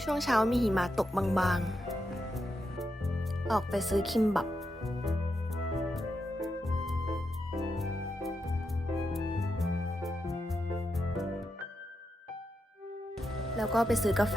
อช่วงเช้ามีหิมะตกบางๆ ออกไปซื้อคิมบับ แล้วก็ไปซื้อกาแฟ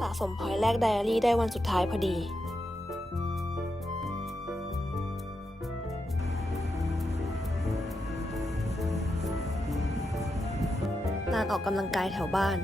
สะสมพอยต์แลกไดอารี่ได้วันสุดท้ายพอดีานออกกำลังกายแถวบ้าน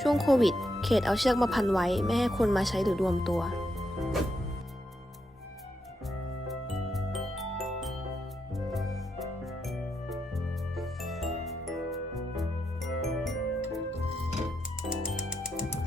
ช่วงโควิด เขตเอาเชือกมาพันไว้ ไม่ให้คนมาใช้หรือรวมตัว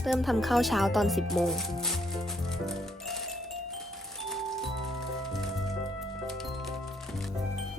เริ่มทำข้าวเช้าตอน 10โมง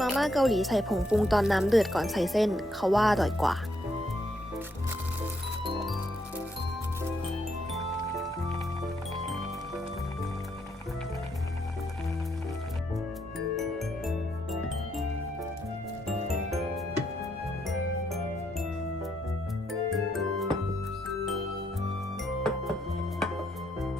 มาม่าเกาหลีใส่ผงปรุงตอนน้ำเดือดก่อนใส่เส้น เขาว่าอร่อยกว่า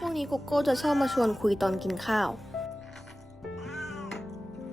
ช่วงนี้โกโก้จะชอบมาชวนคุยตอนกินข้าว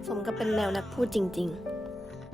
สมกับเป็นแนวนักพูดจริง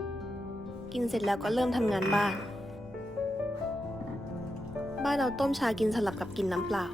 ๆ กินเสร็จแล้วก็เริ่มทำงานบ้าน บ้านเราต้มชากินสลับกับกินน้ำเปล่า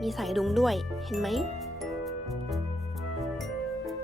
มีสายดุงด้วยเห็นไหม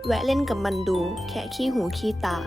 แวะเล่นกับมันดู แค่ขี้หูขี้ตา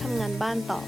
ทำงานบ้านต่อ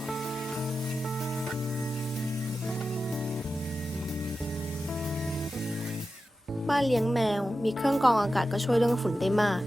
บ้านเลี้ยงแมว มีเครื่องกรองอากาศก็ช่วยเรื่องฝุ่นได้มาก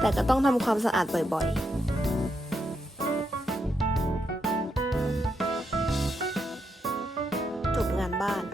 แต่ก็ต้องทำความสะอาดบ่อยๆจบงานบ้าน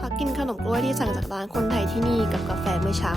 พักกินขนมกล้วยที่สั่งจากร้านคนไทยที่นี่กับกาแฟเมื่อเช้า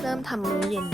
เริ่มทำมื้อเย็น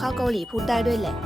ข้าวเกาหลีพูดได้ด้วยแหละ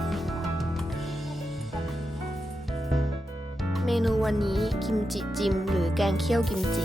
เมนูวันนี้กิมจิจิม หรือแกงเคี่ยวกิมจิ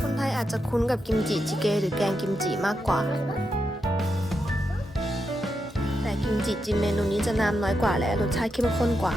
คนไทยอาจจะคุ้นกับกิมจิจิเก หรือแกงกิมจิมากกว่า แต่กิมจิจิมเมนูนี้จะน้ำน้อยกว่าและรสชาติเข้มข้นกว่า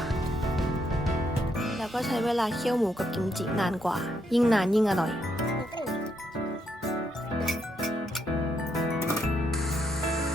แล้วก็ใช้เวลาเคี่ยวหมูกับกิมจินานกว่า ยิ่งนานยิ่งอร่อย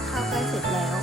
ข้าวใกล้เสร็จแล้ว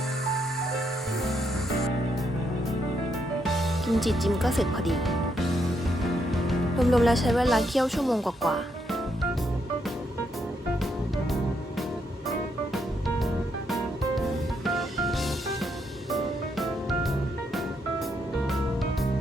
กิมจิจิมก็เสร็จพอดี รวมๆแล้วใช้เวลาเคี่ยวชั่วโมงกว่าๆ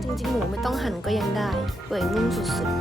จริงๆหมูไม่ต้องหั่นก็ยังได้ เปื่อยนุ่มสุดๆ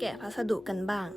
แกะพัสดุกันบ้าง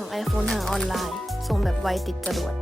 สั่ง iPhone ทางออนไลน์ ส่งแบบไวติดจรวด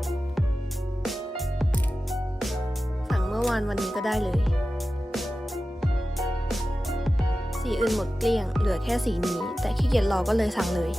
สั่งเมื่อวานวันนี้ก็ได้เลย สีอื่นหมดเกลี้ยง เหลือแค่สีนี้ แต่ขี้เกียจรอก็เลยสั่งเลย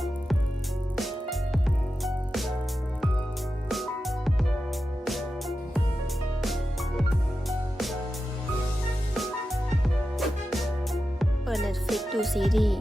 เปิด Netflix ดูซีรีส์